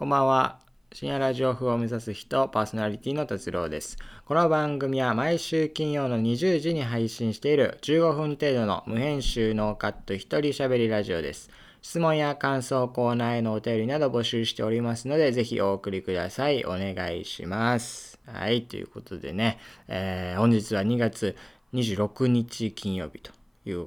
こんばんは。深夜ラジオ風を目指す人、パーソナリティの達郎です。この番組は毎週金曜の20時に配信している15分程度の無編集ノーカット一人喋りラジオです。質問や感想、コーナーへのお便りなど募集しておりますので、ぜひお送りください。お願いします。はい、ということでね、えー、本日は2月26日金曜日という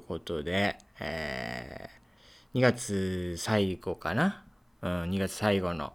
ことで、えー、2月最後かなうん、2月最後の、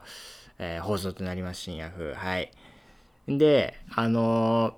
えー、放送となります、深夜風。はい。で、あの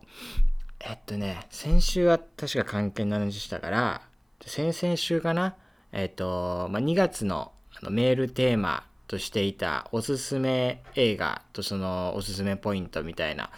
ー、えっとね、先週は確か関係の話したから、先々週かな？えっと、まあ、2月のあのメールテーマとしていたおすすめ映画とそのおすすめポイントみたいな、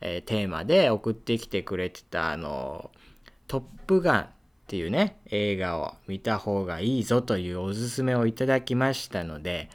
えー、テーマで送ってきてくれてたあの「トップガン」っていうね映画を見た方がいいぞというおすすめをいただきましたので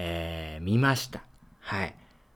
えー、見ました。はい。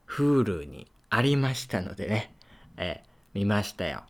Hulu にありましたのでね、えー、見ましたよ。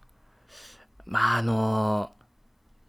まあ、あの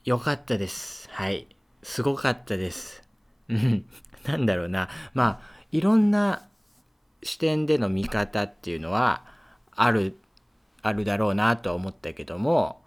ー、よかったです。はい。すごかったです。うん。なんだろうな。まあ、いろんな視点での見方っていうのはある、あるだろうなとは思ったけども、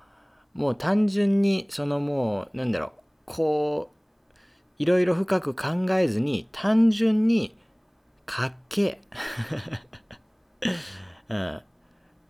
もう単純に、そのもう、なんだろう、こう、いろいろ深く考えずに、単純にかっけえ、うん、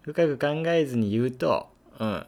深く考えずに言うと、うん、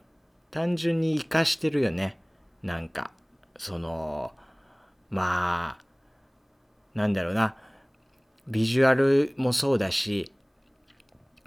単純に生かしてるよね。なんか。そのまあなんだろうな。ビジュアルもそうだし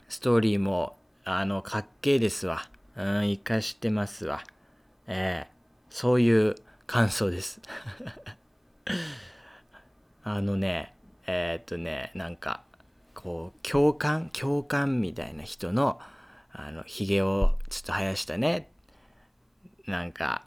ストーリーもあのかっけえですわ。うん生かしてますわ。ええ、そういう感想です。あのねえー、っとねなんかこう共感共感みたいな人のあのひげをちょっと生やしたね。なんか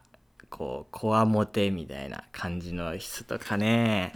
こうこわもてみたいな感じの人とかね。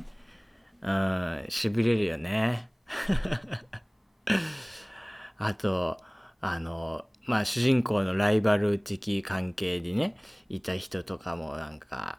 うんしびれるよね。あとあのまあ主人公のライバル的関係でねいた人とかもなんか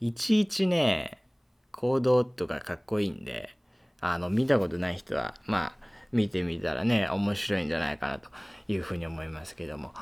いちいちね行動とかかっこいいんで。あの見たことない人はまあ見てみたらね面白いんじゃないかなというふうに思いますけども。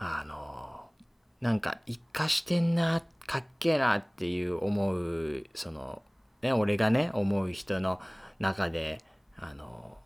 あのなんか生かしてんなかっけえなっていう思うそのね俺がね思う人の中であの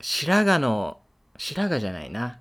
白髪の白髪じゃないな。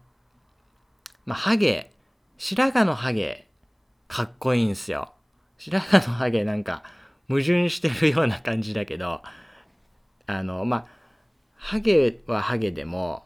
まあハゲ。白髪のハゲかっこいいんすよ。白髪のハゲなんか矛盾してるような感じだけどあのまあハゲはハゲでも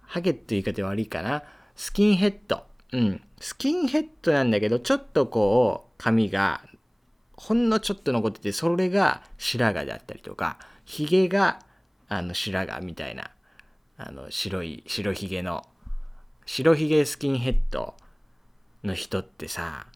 ハゲっていう言い方悪いかな。スキンヘッド。うん。スキンヘッドなんだけどちょっとこう髪がほんのちょっと残っててそれが白髪だったりとかヒゲがあの白髪みたいなあの白い白ひげの白ひげスキンヘッドの人ってさ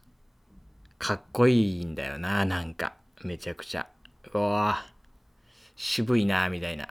かっこいいんだよななんか。めちゃくちゃ。うわ渋いなみたいな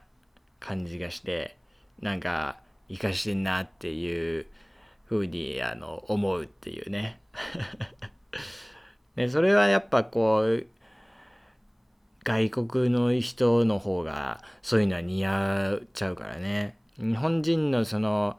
感じがしてなんか生かしてんなっていう風にあの思うっていうね。でそれはやっぱこう外国の人の方がそういうのは似合っちゃうからね。日本人のその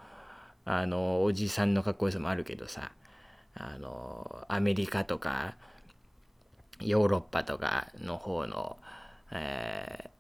あのおじさんのかっこよさもあるけどさあのアメリカとかヨーロッパとかの方の、え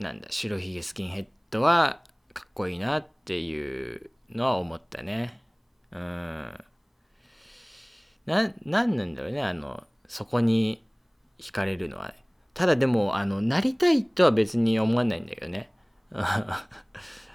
なんだ白ひげスキンヘッドはかっこいいなっていうのは思ったね。うん。何なんだろうねあのそこに惹かれるのは、ね、ただでもあのなりたいとは別に思わないんだけどね。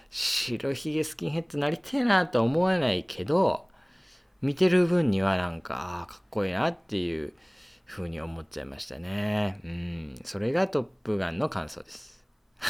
白ひげスキンヘッドなりたいなとは思わないけど見てる分にはなんかあかっこいいなっていう風に思っちゃいましたね。うん。それが「トップガン」の感想です。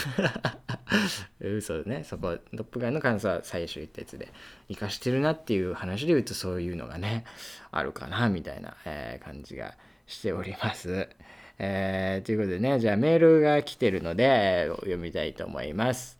嘘ねそこトップガンの感想は最初言ったやつで生かしてるなっていう話で言うとそういうのがねあるかなみたいな、えー、感じがしております。えー、ということでねじゃあメールが来てるので読みたいと思います。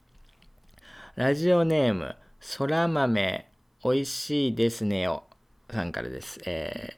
ラジオネームそら豆おいしいですねよさんからです、え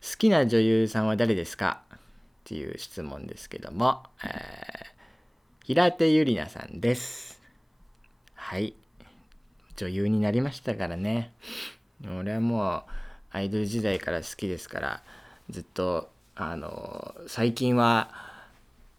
ー、好きな女優さんは誰ですか？っていう質問ですけども、えー平手ゆりなさんです。はい。女優になりましたからね。俺はもうアイドル時代から好きですからずっとあの最近は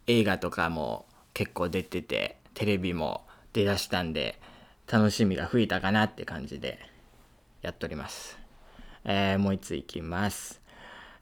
映画とかも結構出ててテレビも出だしたんで楽しみが増えたかなって感じでやっております。えー、もう一ついきます。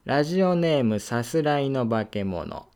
ラジオネームさすらいの化け物。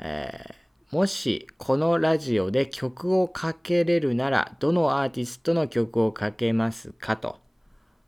えー、もしこのラジオで曲をかけれるならどのアーティストの曲をかけますかと。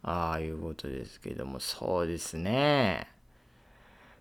ああいうことですけども、そうですね。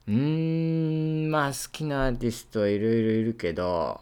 うーん、まあ好きなアーティストはいろいろいるけど、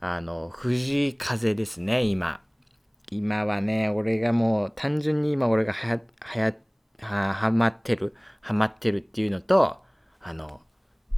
あの、藤井風ですね、今。今はね、俺がもう、単純に今俺がはや、はや、は、はまってる、はまってるっていうのと、あの、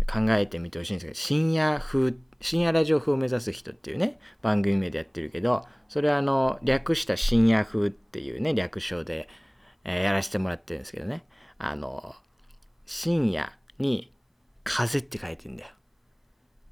考えてみてほしいんですけど、深夜風、深夜ラジオ風を目指す人っていうね、番組名でやってるけど、それはあの、略した深夜風っていうね、略称で、えー、やらせてもらってるんですけどね。あの、深夜に風って書いてんだよ。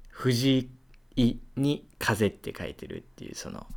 藤井に風って書いてるっていう、その、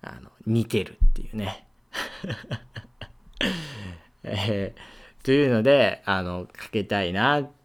あの、似てるっていうね。えー、というので、あの、かけたいなって、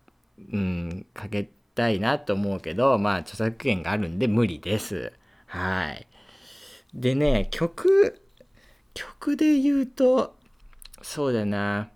うん、かけたいなと思うけど、まあ、著作権があるんで無理です。はい。でね、曲、曲で言うと、そうだな。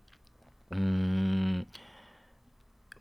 うーん。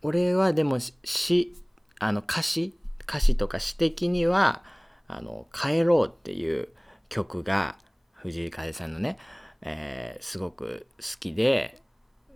俺はでも詩、あの歌詞、歌詞とか詩的には、あの、帰ろうっていう曲が、藤井風さんのね、えー、すごく好きで、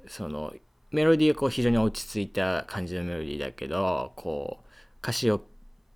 その、メロディーはこう非常に落ち着いた感じのメロディーだけど、こう、歌詞を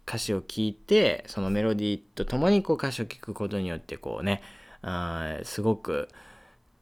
歌詞を聞いてそのメロディーとともにこう歌詞を聞くことによってこうねあすごく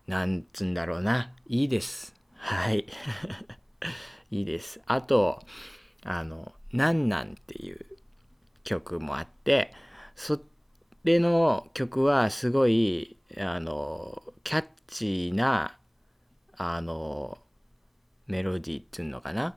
なんつうんだろうな。いいです。はい。いいです。あとあの「なんなん」っていう曲もあってそれの曲はすごいあのキャッチーなあのメロディーっていうのかな？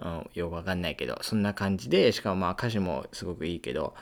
うん、よくわかんないけど、そんな感じで、しかもまあ歌詞もすごくいいけど、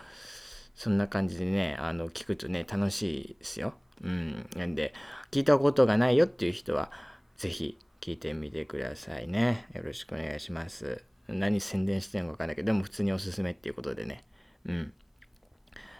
そんな感じでね、あの、聞くとね、楽しいですよ。うん。なんで、聞いたことがないよっていう人は、是非聞いてみてくださいね。よろしくお願いします。何宣伝してんのかわかんないけど、でも普通におすすめっていうことでね。うん。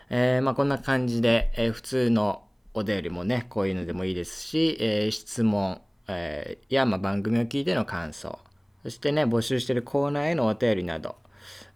えー、まあこんな感じで、えー、普通のお便りもね、こういうのでもいいですし、えー、質問、えー、や、まあ、番組を聞いての感想、そしてね、募集してるコーナーへのお便りなど、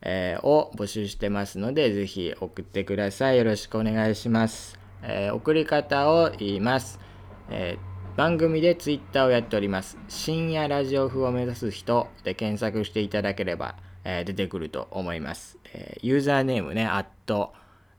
えー、を募集してますので、ぜひ送ってください。よろしくお願いします。えー、送り方を言います。えー、番組で Twitter をやっております。深夜ラジオ風を目指す人で検索していただければ、え出てくると思います。えユーザーネームね、アット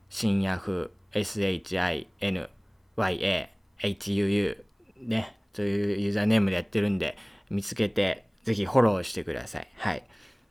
深夜風 SHINYAHUU ね、というユーザーネームでやってるんで、見つけてぜひフォローしてください。はい。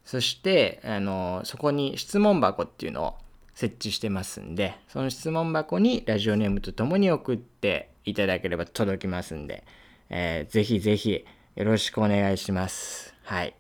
そして、あの、そこに質問箱っていうのを設置してますんで、その質問箱にラジオネームとともに送っていただければ届きますんで、えー、ぜひぜひよろしくお願いします。はい。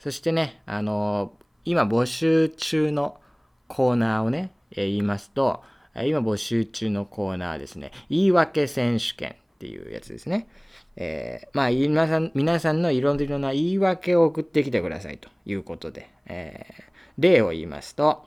そしてね、あの今募集中のコーナーをね、えー、言いますと、今募集中のコーナーですね、言い訳選手権っていうやつですね。えー、まあ皆さん、皆さんのいろいろな言い訳を送ってきてくださいということで、えー、例を言いますと、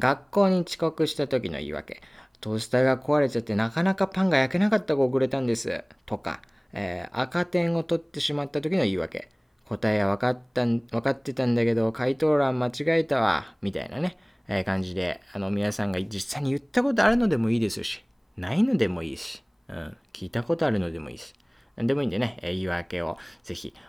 学校に遅刻した時の言い訳、トースターが壊れちゃってなかなかパンが焼けなかったが遅れたんです、とか、えー、赤点を取ってしまった時の言い訳、答えは分かった分かってたんだけど、回答欄間違えたわ、みたいなね、えー、感じで、あの、皆さんが実際に言ったことあるのでもいいですし、ないのでもいいし、うん、聞いたことあるのでもいいし、何でもいいんでね、え言い訳をぜひ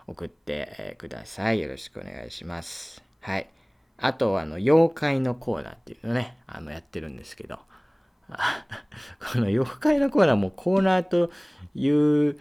送って、えください。よろしくお願いします。はい。あと、あの、妖怪のコーナーっていうのね、あの、やってるんですけど、この妖怪のコーナーもコーナーという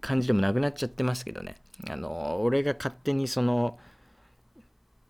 感じでもなくなっちゃってますけどね、あの、俺が勝手にその、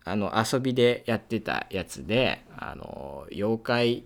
あの、遊びでやってたやつで、あの、妖怪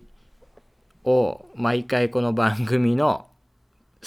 を毎回この番組の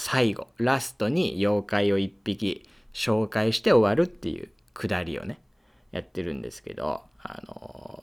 最後、ラストに妖怪を一匹紹介して終わるっていうくだりをね、やってるんですけど、あの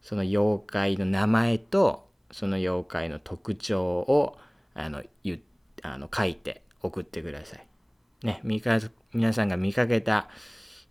その妖怪の名前とその妖怪の特徴をあのゆあの書いて送ってください。ね、皆さんが見かけた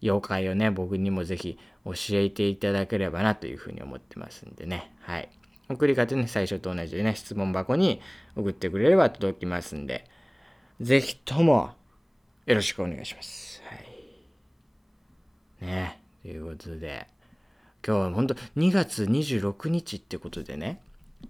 妖怪をね、僕にもぜひ教えていただければなというふうに思ってますんでね。はい。送り方ね、最初と同じでね、質問箱に送ってくれれば届きますんで、ぜひともよろしくお願いします。はい。ね、ということで、今日は本当2月26日ってことでね、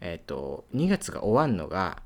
えっ、ー、と、2月が終わんのが、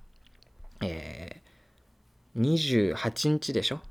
えー、28日でしょ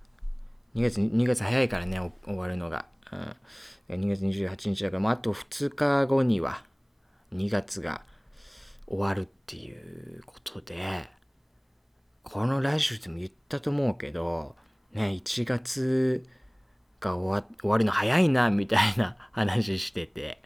?2 月、2月早いからね、終わるのが。うん、2月28日だから、もうあと2日後には、2月が終わるっていうことで、このラジオでも言ったと思うけど、ね、1月が終わ終わるの早いな、みたいな話してて、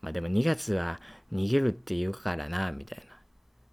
まあでも2月は逃げるって言うからな、みたいな。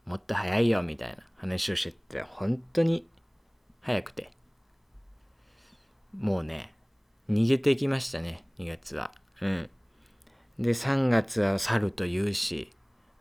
もっと早いよみたいな話をしてて本当に早くて。もうね逃げてきましたね2月は。うん。で3月は去と言うし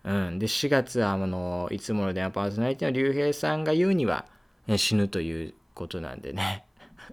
うん。で4月はあのいつもの電話パーソナリティの竜兵さんが言うには、ね、死ぬということなんでね。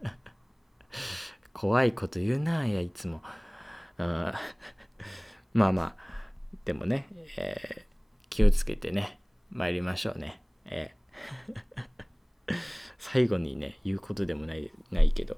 怖いこと言うないやいつも、うん、まあまあ。でもね、えー、気をつけてね参りましょうね。えー、最後にね、言うことでもないないけど。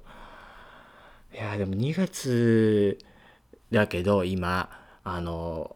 いやでも2月だけど今、あの、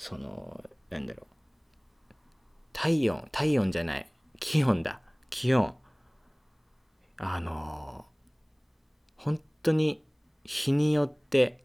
その、なんだろう。体温、体温じゃない。気温だ。気温。あの、本当に日によって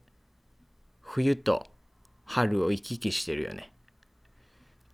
冬と春を行き来してるよね。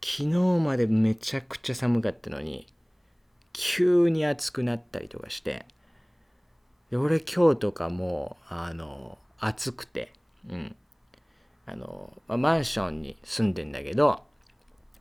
昨日までめちゃくちゃ寒かったのに急に暑くなったりとかしてで俺今日とかもあの暑くてうんあの、まあ、マンションに住んでんだけど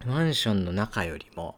マンションの中よりも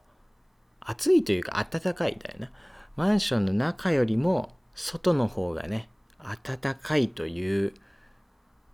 暑いというか暖かいだよなマンションの中よりも外の方がね暖かいという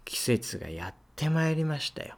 季節がやってまいりましたよ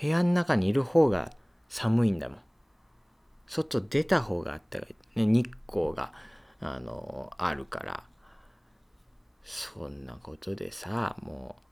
部屋の中にいる方が寒いんだもん。外出た方があったかい。ね、日光が、あの、あるから。そんなことでさ、もう、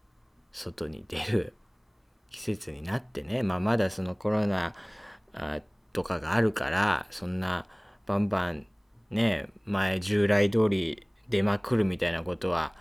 外に出る季節になってね、まあ、まだそのコロナとかがあるから、そんなバンバンね、前従来通り出まくるみたいなことは、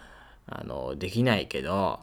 あの、できないけど、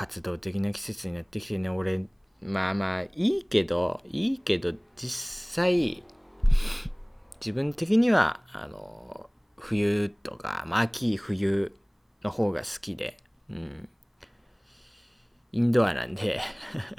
活動的な季節になってきてね俺まあまあいいけどいいけど実際自分的にはあの冬とか、まあ、秋冬の方が好きでうん。インドアなんで。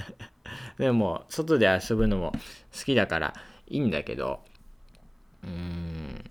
でも外で遊ぶのも好きだからいいんだけど。うん。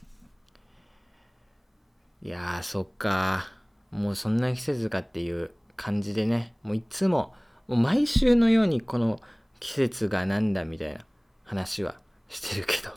いやーそっか。もうそんな季節かっていう感じでね。もういつももう毎週のようにこの季節がなんだみたいな話はしてるけど。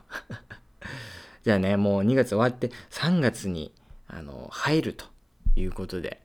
じゃあねもう2月終わって3月にあの入るということで。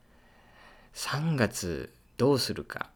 3月どうするか。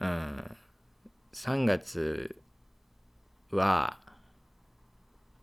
うん。3月は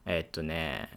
えっとね。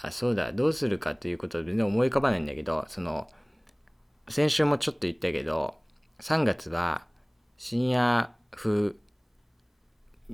あそうだ。どうするかということで全然思い浮かばないんだけどその先週もちょっと言ったけど、3月は深夜風、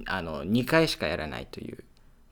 あの、2回しかやらないという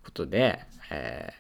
ことで、えー、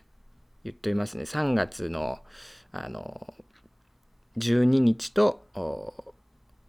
言っておりますね。3月の、あの、12日と、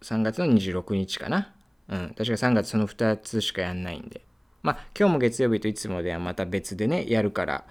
3月の26日かな。うん。確か3月その2つしかやんないんで。まあ、今日も月曜日といつもではまた別でね、やるから、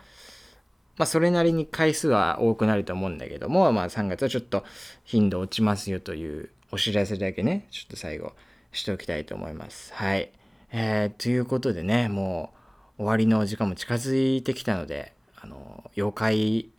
まあ、それなりに回数は多くなると思うんだけども、まあ、3月はちょっと頻度落ちますよというお知らせだけね、ちょっと最後しておきたいと思います。はい。えー、ということでね、もう終わりの時間も近づいてきたので、あの、妖怪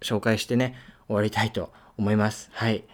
紹介してね、終わりたいと思います。はい。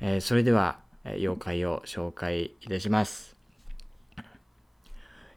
えー、それでは、妖怪を紹介いたします。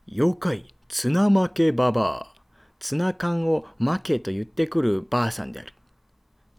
妖怪、綱負けババア。ツナ缶を負けと言ってくるばあさんである。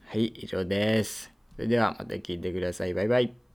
はい、以上です。それではまた聞いてください。バイバイ。